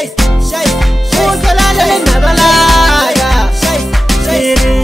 Chase, chase, chase. Who's the line? Never lie. Chase, chase.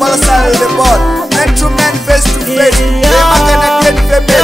Malasal the board Metro man face to face Lema kana kien febe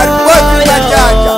Arbobi na jaja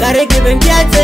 Gotta give and get it.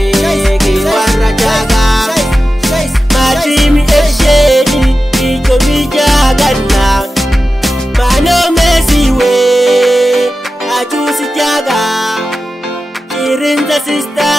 chusichaga va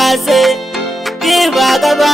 a Kivagaba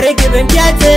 care giving piață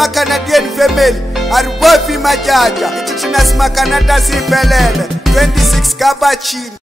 macanadian family ari wofi majaja ichi china simacanada siyimbelele 26 kavachini